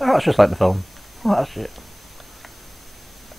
Oh, it's just like the film. Oh, that's shit.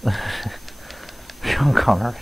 Sean Connery.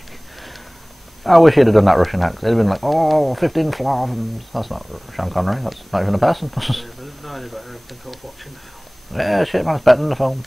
I wish he'd have done that Russian accent. He'd have been like, oh, 15 Slavs. That's not Sean Connery. That's not even a person. Yeah, but no idea about anything I was watching the film. yeah, shit, man, it's better than the film.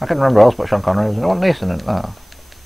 I can't remember else but Sean Connery was in. What Neeson in it? No.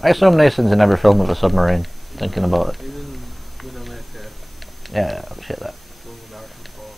I assume Neeson's in every film with a submarine. Thinking about it. He was in Widowmaker, Yeah, shit, that. one with Harrison Ford.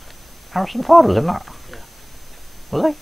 Harrison Ford was in that. Yeah. they? Yeah,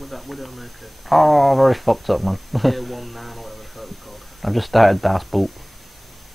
with that Widowmaker, Oh, very fucked up, man. Year 1 9 or whatever the hell it was called. I've just started Das Boot.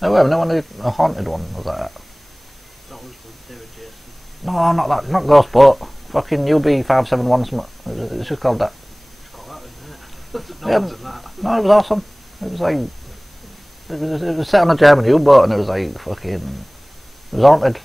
Oh, no, wait, no one did a haunted one, was that? That was with David Jason. No, not that, not Ghost Boat. Fucking UB571 something. It was- It's just called that. It's called that, isn't it? no Yeah. that. No, it was awesome. It was like, it was, it was set on a German U-boat and it was like fucking, it was haunted.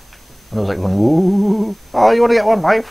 And it was like going, woo, oh, you want to get one, mate?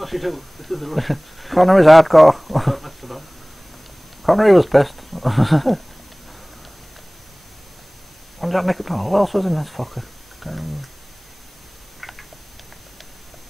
The Of fuck? course you do. This is the Russian. Connery's hardcore. Don't mess with them. Connery was pissed. and Jack Nicholson, oh, who else was in this fucker? Um,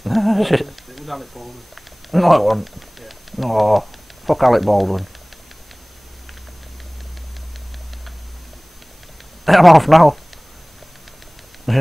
shit. It was Alec Baldwin. No, it wasn't. Yeah. No, fuck Alec Baldwin. I'm off now.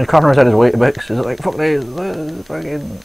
Connor's had his Weetabix. He's like, fuck these. uh, Fucking.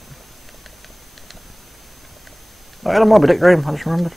I had a Moby Dick dream, I just remembered.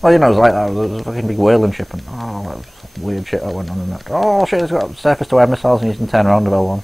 Well, you know, it was like that. There was a fucking big whaling ship and, oh, that was weird shit that went on in that. Oh, shit, it's got surface to air missiles and you can turn around to build one.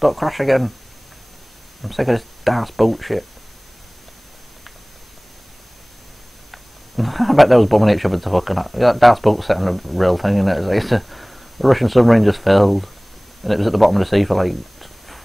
Don't crash again. I'm sick of this Das Boot shit. I bet they was bombing each other to fucking. Yeah, Das Boot set on a real thing, and it was like a Russian submarine just failed, and it was at the bottom of the sea for like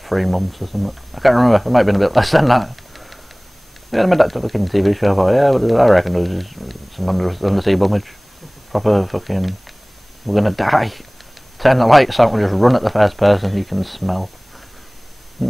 three months or something. I can't remember. It might have been a bit less than that. Yeah, made that fucking TV show for yeah, but I reckon it was just some under, undersea bombage. Proper fucking. We're gonna die. Turn the lights out and just run at the first person you can smell.